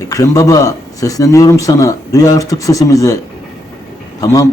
Ekrem Baba sesleniyorum sana. Duy artık sesimizi. Tamam.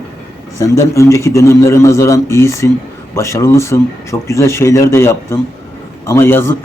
Senden önceki dönemlere nazaran iyisin. Başarılısın. Çok güzel şeyler de yaptın. Ama yazık.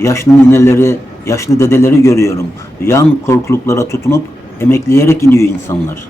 Yaşlı nineleri, yaşlı dedeleri görüyorum. Yan korkuluklara tutunup emekleyerek iniyor insanlar.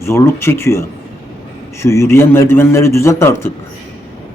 Zorluk çekiyor. Şu yürüyen merdivenleri düzelt artık.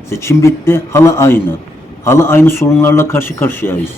Seçim bitti, hala aynı. Hala aynı sorunlarla karşı karşıyayız.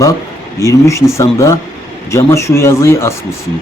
Bak 23 Nisan'da cama şu yazıyı asmışsın.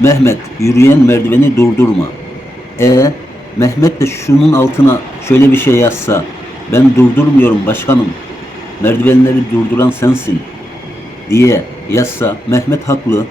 Mehmet yürüyen merdiveni durdurma. E Mehmet de şunun altına şöyle bir şey yazsa. Ben durdurmuyorum başkanım. Merdivenleri durduran sensin. Diye yazsa Mehmet haklı.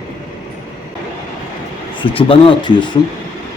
Suçu bana atıyorsun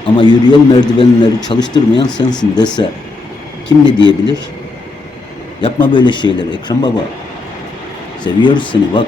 ama yürüyen merdivenleri çalıştırmayan sensin dese kim ne diyebilir? Yapma böyle şeyler Ekrem Baba. Seviyoruz seni bak.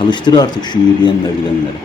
Çalıştır artık şu yürüyen merdivenleri.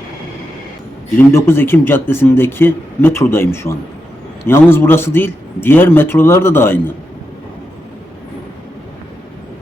29 Ekim Caddesi'ndeki metrodayım şu an. Yalnız burası değil, diğer metrolarda da aynı.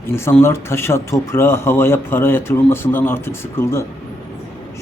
İnsanlar taşa, toprağa, havaya para yatırılmasından artık sıkıldı.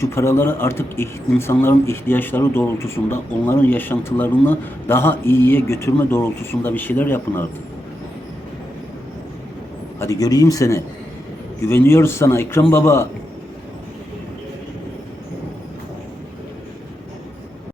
Şu paraları artık insanların ihtiyaçları doğrultusunda, onların yaşantılarını daha iyiye götürme doğrultusunda bir şeyler yapın artık. Hadi göreyim seni. Güveniyoruz sana Ekrem Baba.